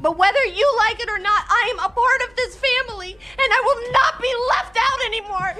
But whether you like it or not, I am a part of this family, and I will not be left out anymore.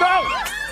No.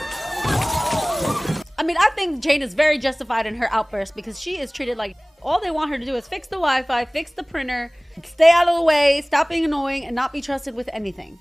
I mean, I think Jane is very justified in her outburst because she is treated like all they want her to do is fix the Wi Fi, fix the printer, stay out of the way, stop being annoying, and not be trusted with anything.